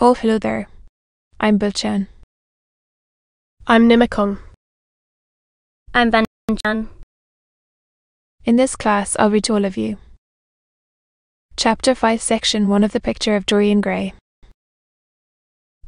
Oh, hello there. I'm Bill Bilchan. I'm Nimakung. I'm Banchan. In this class, I'll read to all of you. Chapter 5, Section 1 of the picture of Dorian Gray.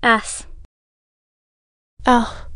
S. Ah,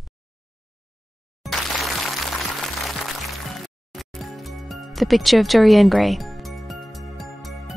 The picture of Dorian Gray.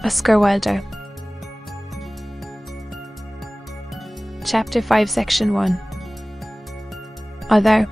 Oscar Wilde. Chapter 5, Section 1. Although.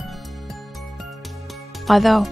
Although.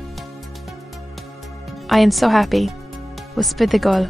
I am so happy, whispered the gull,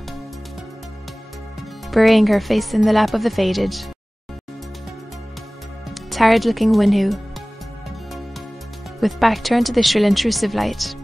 burying her face in the lap of the faded, tired looking Winhu, with back turned to the shrill intrusive light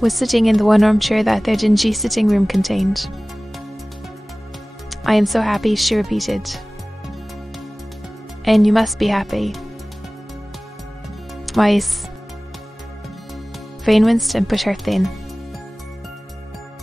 was sitting in the one armchair that their dingy sitting room contained. I am so happy, she repeated. And you must be happy. Wise. Vane winced and put her thin.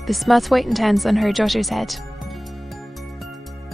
The smooth whitened hands on her daughter's head.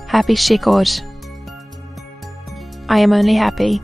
Happy she called. I am only happy.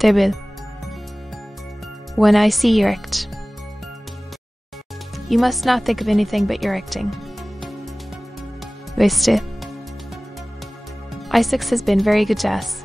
There will. When I see you act. You must not think of anything but your acting. Viste. Isaacs has been very good to us.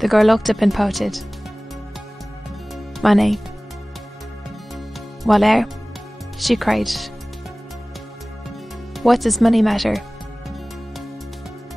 The girl looked up and pouted. Money. Waller, she cried. What does money matter?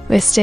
With.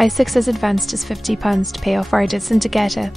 Isaacs has advanced his fifty pounds to pay off our debts and to get a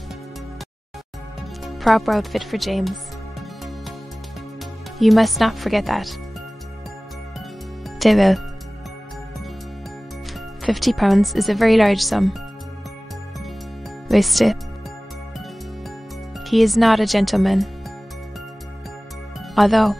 proper outfit for James. You must not forget that. They will. £50 is a very large sum. Wasted. He is not a gentleman. Although.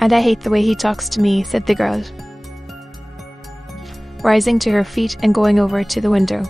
And I hate the way he talks to me, said the girl, rising to her feet and going over to the window.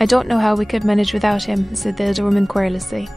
I don't know how we could manage without him, said the elder woman querulously.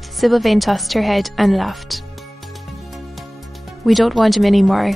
Sibyl Vane tossed her head and laughed. We don't want him any more.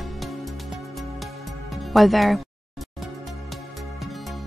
While there.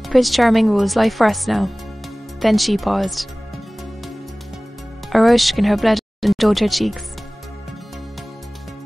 Prince Charming rules life for us now. Then she paused. A rush in her blood and dowed her cheeks.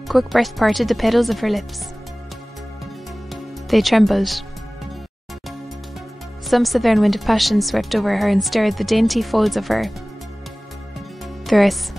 Quick breath parted the petals of her lips. They trembled. Some southern wind of passion swept over her and stirred the dainty folds of her. Thuris.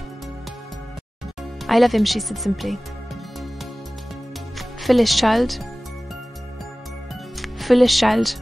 I love him, she said simply. Foolish child. Foolish child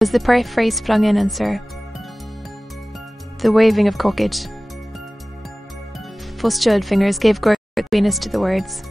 was the pert phrase flung in answer. The waving of crooked, pustuled fingers gave great Venus to the words.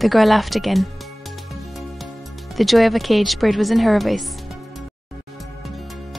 The girl laughed again. The joy of a caged bird was in her voice.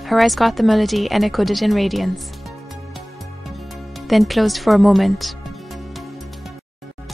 Her eyes caught the melody and echoed it in radiance, then closed for a moment,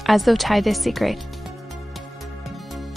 as though hide their secret.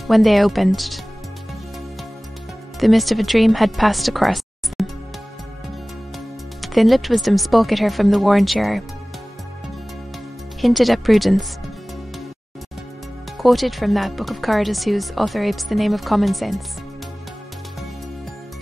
When they opened, the mist of a dream had passed across them. Thin lipped wisdom spoke at her from the worn chair, hinted at prudence, quoted from that book of Cardus whose author apes the name of common sense.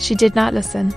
She did not listen.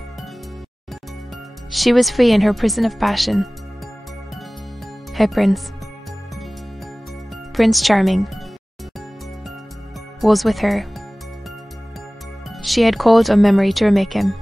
She was free in her prison of passion. Her prince, Prince Charming, was with her. She had called on memory to remake him.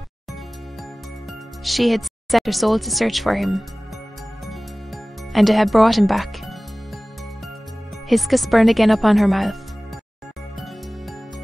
She had set her soul to search for him, and it had brought him back. His kiss burned again upon her mouth.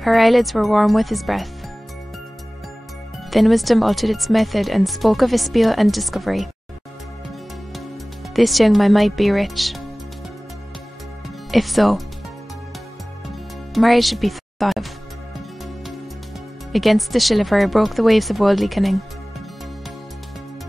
Her eyelids were warm with his breath. Then wisdom altered its method and spoke of his espial and discovery. This young man might be rich. If so, marriage should be thought of. Against the chill of her broke the waves of worldly cunning.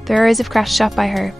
The eyes of crash shot by her.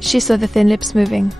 She saw the thin lips moving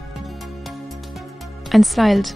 and smiled.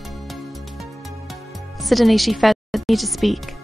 Suddenly she felt the need to speak.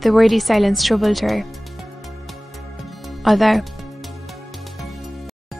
The wordy silence troubled her. Mother,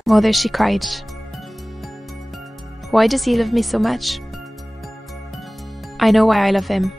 mother, she cried. Why does he love me so much? I know why I love him.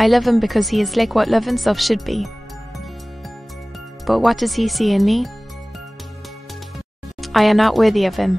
I love him because he is like what love and stuff should be. But what does he see in me? I am not worthy of him.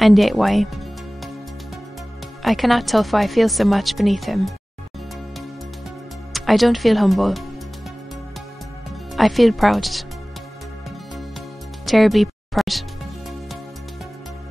And yet why? I cannot tell why I feel so much beneath him. I don't feel humble. I feel proud. Terribly proud.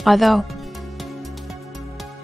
Although,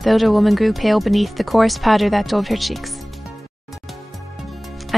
the older woman grew pale beneath the coarse powder that dulled her cheeks,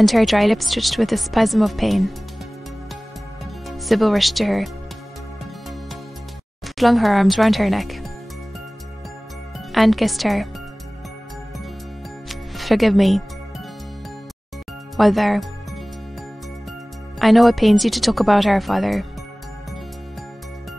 and her dry lips twitched with a spasm of pain. Sibyl rushed to her, flung her arms round her neck, and kissed her. Forgive me. While there, I know it pains you to talk about our father,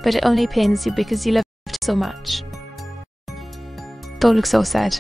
but it only pains you because you loved so much. Don't look so sad.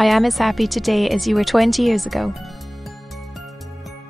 I am as happy today as you were 20 years ago.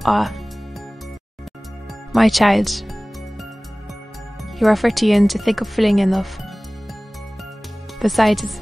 Ah, my child. You are 14 to think of falling in love. Besides,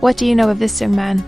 what do you know of this young man?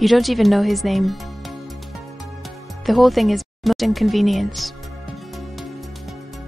You don't even know his name. The whole thing is most inconvenient.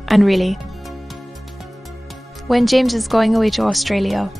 And really, when James is going away to Australia,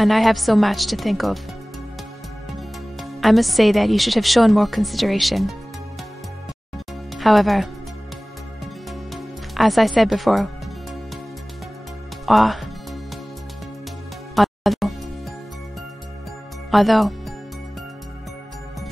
and I have so much to think of, I must say that you should have shown more consideration. However, as I said before, ah, although, although,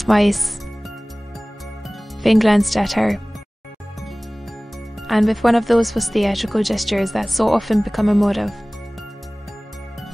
twice, Finn glanced at her and with one of those was theatrical gestures that so often become a motive.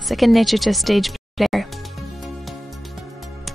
Second nature to a stage player.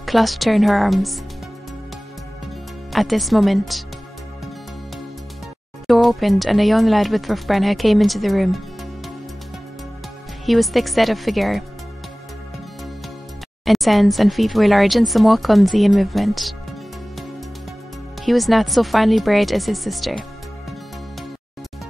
Clasped her in her arms. At this moment, the door opened and a young lad with rough brown hair came into the room. He was thick set of figure, and hands and feet were large and somewhat clumsy in movement. He was not so finely bred as his sister.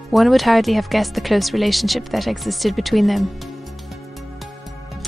One would hardly have guessed the close relationship that existed between them.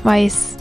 Weiss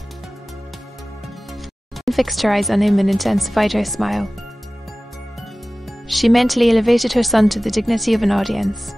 fixed her eyes on him and intensified her smile. She mentally elevated her son to the dignity of an audience.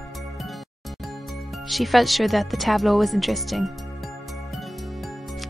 She felt sure that the tableau was interesting.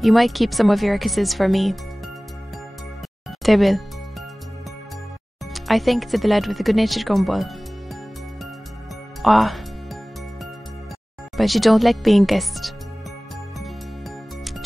You might keep some of your kisses for me. They will. I think, said the lad with a good natured grumble. Ah, but you don't like being kissed.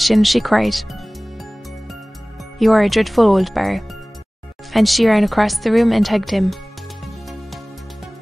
Shin, she cried. You are a dreadful old bear. And she ran across the room and hugged him.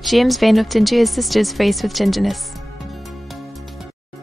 James Vane looked into his sister's face with tenderness.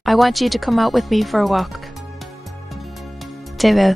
I want you to come out with me for a walk. Devil.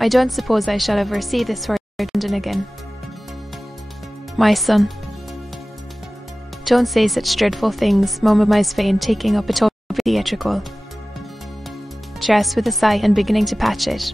I don't suppose I shall ever see this horrid London again. My son. Don't say such dreadful things, murmured Miss Vane, taking up a tone theatrical. Dressed with a sigh and beginning to patch it.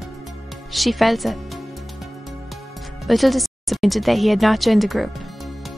She felt it. Little disappointed that he had not joined the group.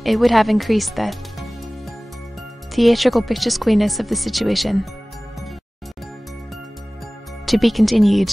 It would have increased the theatrical picturesqueness of the situation. To be continued.